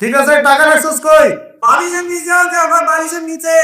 ঠিক আছে টাকা রাখছিস কই? বালিশের নিচে আছে আমার বালিশের নিচে।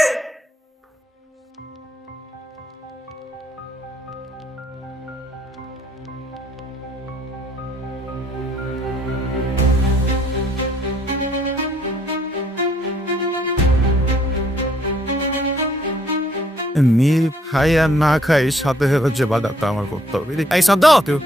খাই আর না খাই সাথে হচ্ছে বাজারটা আমার করতে হবে এই সব দাও তুই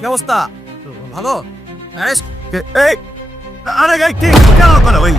কি অবস্থা? ভালো? এই! আরে গাই কি কেন করা? ভাই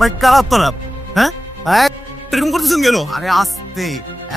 ভাই কারাপ তো না হ্যাঁ এরকম করতেছেন কেন? আরে আস্তে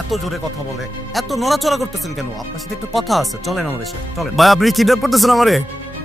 এত জোরে কথা বলে এত নড়াচড়া করতেছেন কেন? আপনার সাথে একটু কথা আছে চলেন আমাদের সাথে চলেন। ভাই আপনি কিডন্যাপ করতেছেন আমারে?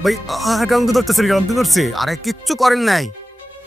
ভাই অ্যাকাউন্ট ধরতেছেন কেন? তো ধরছি। আরে কিচ্ছু করেন নাই।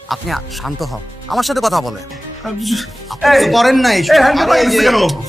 আপনি শান্ত হও। আমার সাথে কথা বলে। করেন নাই।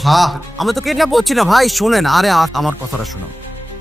হ্যাঁ আমি তো কিডন্যাপ করছি না ভাই শোনেন আরে আমার কথাটা শুনো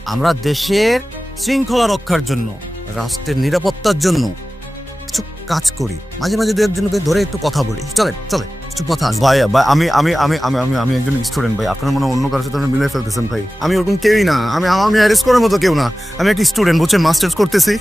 আমরা দেশের শৃঙ্খলা রক্ষার জন্য রাষ্ট্রের নিরাপত্তার জন্য কিছু কাজ করি। মাঝে মাঝে দু একজনকে ধরে একটু কথা বলি। চলেন চলে কিছু কথা আছে। ভাই ভাই আমি আমি আমি আমি আমি আমি একজন স্টুডেন্ট ভাই। আপনার মনে অন্য কারোর সাথে মিলে ফেলতেছেন ভাই। আমি ওরকম কেউই না। আমি আমি অ্যারেস্ট করার মতো কেউ না। আমি একটা স্টুডেন্ট বুঝছেন? মাস্টার্স করতেছি।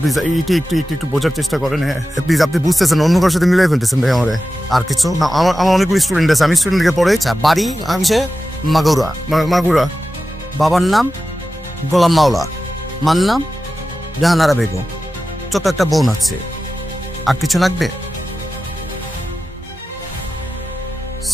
প্লিজ এইটি একটু একটু একটু বোঝার চেষ্টা করেন হ্যাঁ। প্লিজ আপনি বুঝতেছেন অন্য কারোর সাথে মিলে ফেলতেছেন ভাই আমারে। আর কিছু? না আমার আমার অনেকগুলো স্টুডেন্ট আছে। আমি স্টুডেন্টকে পড়ে আচ্ছা বাড়ি আমি সে মাগুরা। মাগুরা। বাবার নাম গোলাম মাওলা। মার নাম জাহানারা বেগম। ছোট একটা বোন আছে। আর কিছু লাগবে?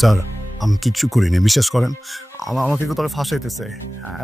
স্যার আমি কিচ্ছু করিনি বিশ্বাস করেন। আমাকে আমাকে তাহলে ফাঁসাইতেছে।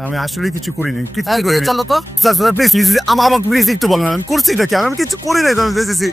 আমি আসলে কিছু করিনি কিছু করিনি। চলো তো। স্যার স্যার প্লিজ প্লিজ আমাকে প্লিজ একটু বলেন আমি করছি এটা কি? আমি কিছু করি নাই তো আমি দেখেছি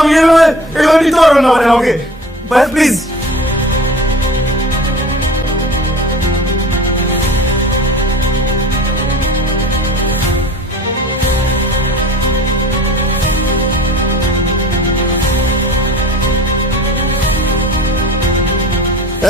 আমি এভাবে এভাবে নিতে পারব না আমাকে। ভাই প্লিজ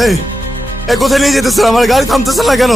এই কোথায় নিয়ে যেতেছেন আমার গাড়ি থামতেছে না কেন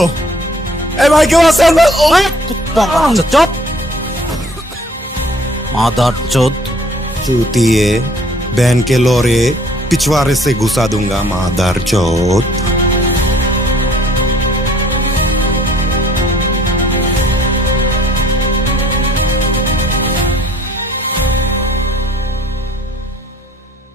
এই ভাই কেউ আছেন চপ মাদার চোদ चूतिए बहन के लोरे पिछवाड़े से घुसा दूंगा मादर चौथ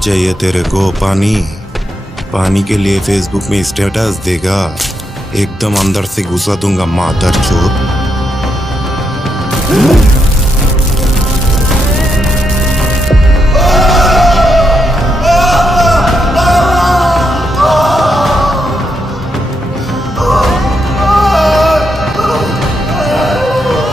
चाहिए तेरे को, पानी। पानी के लिए फेसबुक में स्टेटस देगा। एकदम अंदर से घुसा दूँगा, मादर चौथ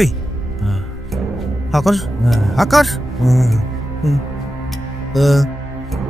এই। আকাশ? আকাশ?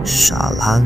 শালান।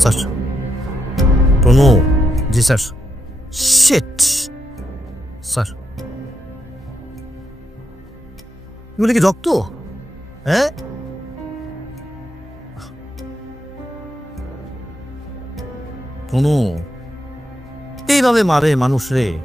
স্যার। প্রণো। জি স্যার। শিট। স্যার। বলে কি রক্ত? হ্যাঁ? কোনো এইভাবে মারে মানুষ রে।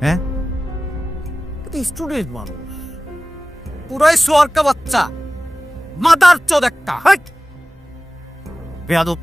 হ্যাঁ? স্টুডেন্ট মানুষ। পুরাই সোয়ারকা বাচ্চা। মাদার চোদ একটা। বেয়াদব।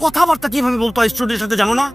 কথাবার্তা কীভাবে বলতো স্টুডেন্টের সাথে জানো না?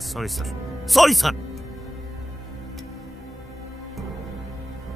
সরি স্যার সরি স্যার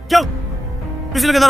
চল পিছনে কে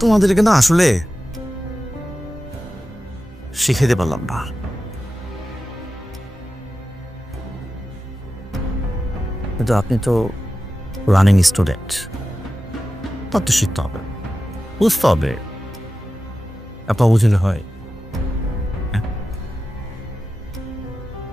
তোমাদেরকে না আসলে শিখেতে পারলাম না। কিন্তু আপনি তো রানিং স্টুডেন্ট তার তো শিখতে হবে, বুঝতে হবে। আপনার বুঝলে হয়। হ্যাঁ?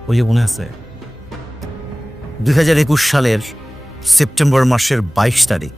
ওই যে মনে আছে, দুই হাজার একুশ সালের সেপ্টেম্বর মাসের বাইশ তারিখ।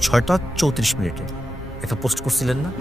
ছয়টা চৌত্রিশ মিনিটে। একটা পোস্ট করছিলেন না?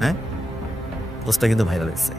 হ্যাঁ? পোস্টটা কিন্তু ভাইরাল হয়েছে।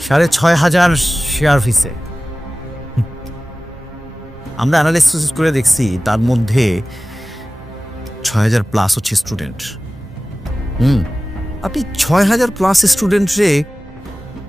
সাড়ে ছয় হাজার শেয়ার হয়েছে আমরা অ্যানালিসিস করে দেখছি, তার মধ্যে ছয় হাজার প্লাস হচ্ছে স্টুডেন্ট হুম। আপনি ছয় হাজার প্লাস স্টুডেন্টরে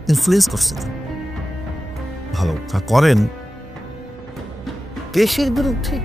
ইনফ্লুয়েন্স করছেন। ভালো, তা করেন। দেশের বিরুদ্ধে?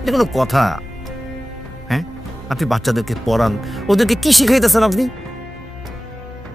এটা কোনো কথা। হ্যাঁ? আপনি বাচ্চাদেরকে পড়ান। ওদেরকে কি শিখাইতেছেন আপনি?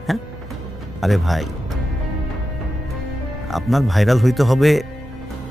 হ্যাঁ? আরে ভাই, আপনার ভাইরাল হইতে হবে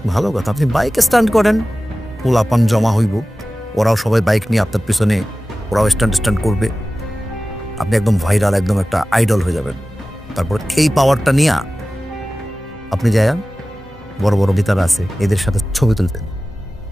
ভালো কথা। আপনি বাইক স্ট্যান্ড করেন, পোলাপান জমা হইব। ওরাও সবাই বাইক নিয়ে আপনার পিছনে, ওরাও স্ট্যান্ড স্ট্যান্ড করবে। আপনি একদম ভাইরাল, একদম একটা আইডল হয়ে যাবেন। তারপর এই পাওয়ারটা নিয়ে আপনি যায় বড় বড় নেতারা আছে, এদের সাথে ছবি তুলতেন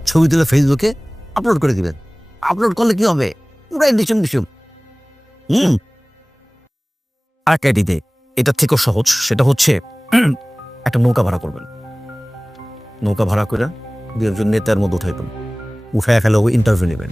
ছবি তুলে ফেসবুকে আপলোড করে দিবেন। আপলোড করলে কি হবে? পুরাই ডিসুম ডিসুম হুম। আর ক্যাডিতে এটার থেকেও সহজ, সেটা হচ্ছে একটা নৌকা ভাড়া করবেন। নৌকা ভাড়া করে দু একজন নেতার মধ্যে উঠাইবেন উঠায় ফেলে ইন্টারভিউ নেবেন।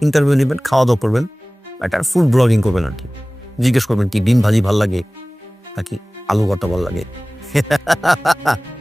ইন্টারভিউ নেবেন খাওয়া দাওয়া করবেন, একটা ফুড ব্লগিং করবেন আর কি। জিজ্ঞেস করবেন কি, ডিম ভাজি ভালো লাগে? নাকি আলু ভর্তা ভালো লাগে?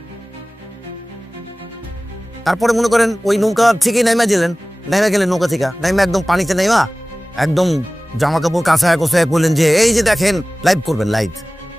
তারপরে মনে করেন ওই নৌকা থেকেই নাইমা গেলেন। নাইমা গেলেন নৌকা থেকে। নাইমা একদম পানিতে নাইমা, একদম জামা কাপড় কাঁচায় কোথায় বললেন যে, এই যে দেখেন লাইভ করবেন লাইভ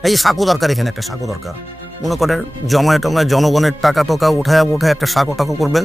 এই যে সাঁকো দরকার এখানে, একটা সাঁকো দরকার। মনে করেন জমায় টমায় জনগণের টাকা টোকা উঠায় উঠায় একটা সাঁকো টাকো করবেন।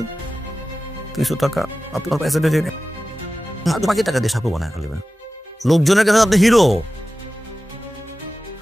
কিছু টাকা আপনার পয়সা দিয়ে বাকি টাকা দিয়ে সাঁকো বানায় ফেলবেন। লোকজনের কাছে আপনি হিরো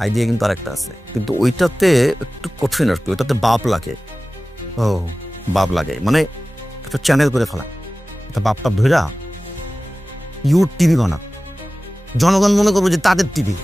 আইডিয়া কিন্তু আরেকটা আছে। কিন্তু ওইটাতে একটু কঠিন আর কি, ওইটাতে বাপ লাগে। ও। বাপ লাগে মানে একটা চ্যানেল করে ফেলা। একটা বাপ টাপ ধইরা ইউর টিভি বানা। জনগণ মনে করব যে তাদের টিভি।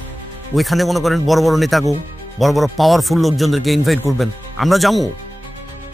ওইখানে মনে করেন বড় বড় নেতাগো বড় বড় পাওয়ারফুল লোকজনদেরকে ইনভাইট করবেন। আমরা যাব।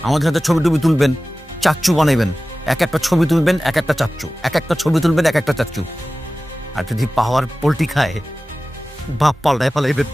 আমাদের হাতে ছবি টবি তুলবেন, চাচ্চু বানাইবেন। এক একটা ছবি তুলবেন, এক একটা চাচ্চু। এক একটা ছবি তুলবেন, এক একটা চাচ্চু। আর যদি পাওয়ার পোল্টি খায়, বাপ পাল্টায় পালাইবেন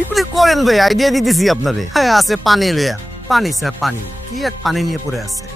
এগুলি করেন ভাই আইডিয়া দিতেছি আপনারে। হ্যাঁ আছে পানি লইয়া। পানি স্যার পানি। কি এক পানি নিয়ে পড়ে আছে?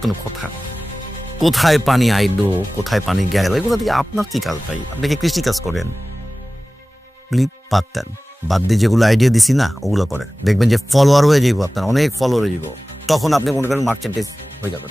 কোনো কথা। কোথায় পানি আইলো কোথায় পানি গেল এগুলো দিয়ে আপনার কি কাজ ভাই? আপনি কি কৃষি কাজ করেন? বাদ দেন। বাদ দিয়ে যেগুলো আইডিয়া দিছি না ওগুলো করেন। দেখবেন যে ফলোয়ার হয়ে যাইব আপনার অনেক ফলোয়ার হয়ে যাব তখন আপনি মনে করেন মার্চেন্টেজ হয়ে যাবেন।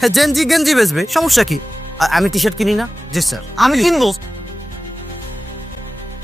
হ্যাঁ গেঞ্জি গেঞ্জি বেচবে সমস্যা কি? আমি টি শার্ট কিনি না? জি স্যার। আমি কিনবো?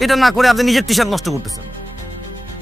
এটা না করে আপনি নিজের টি শার্ট নষ্ট করতেছেন।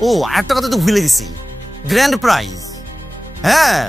ও একটা কথা তো ভুলে গেছি। গ্র্যান্ড প্রাইজ হ্যাঁ।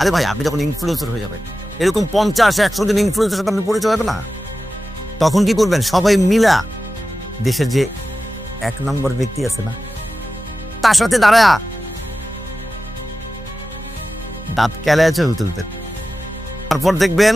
আরে ভাই, আপনি যখন ইনফ্লুয়েন্সার হয়ে যাবেন, এরকম পঞ্চাশ, একশো জন ইনফ্লুয়েন্সার সাথে আপনি পরিচয় হবে না? তখন কি করবেন? সবাই মিলা দেশের যে এক নম্বর ব্যক্তি আছে না, তার সাথে দাঁড়া দাঁত কেলে আছে তুলতেন তারপর দেখবেন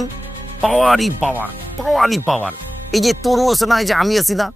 পাওয়ারই পাওয়ার পাওয়ারই পাওয়ার এই যে তরু আছে না, এই যে আমি আছি না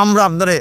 আমরা আপনারে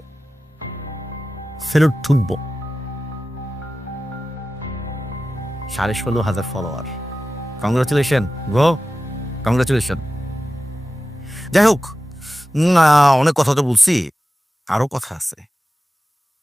ফেরত ঠুকব। সাড়ে ষোলো হাজার ফলোয়ার কংগ্রাচুলেশন গো। কংগ্রাচুলেশন যাই হোক অনেক কথা তো বলছি, আরও কথা আছে।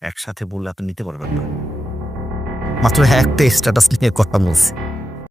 একসাথে বললে আপনি নিতে পারবেন না। মাত্র একটা স্ট্যাটাস নিয়ে কথা বলছি।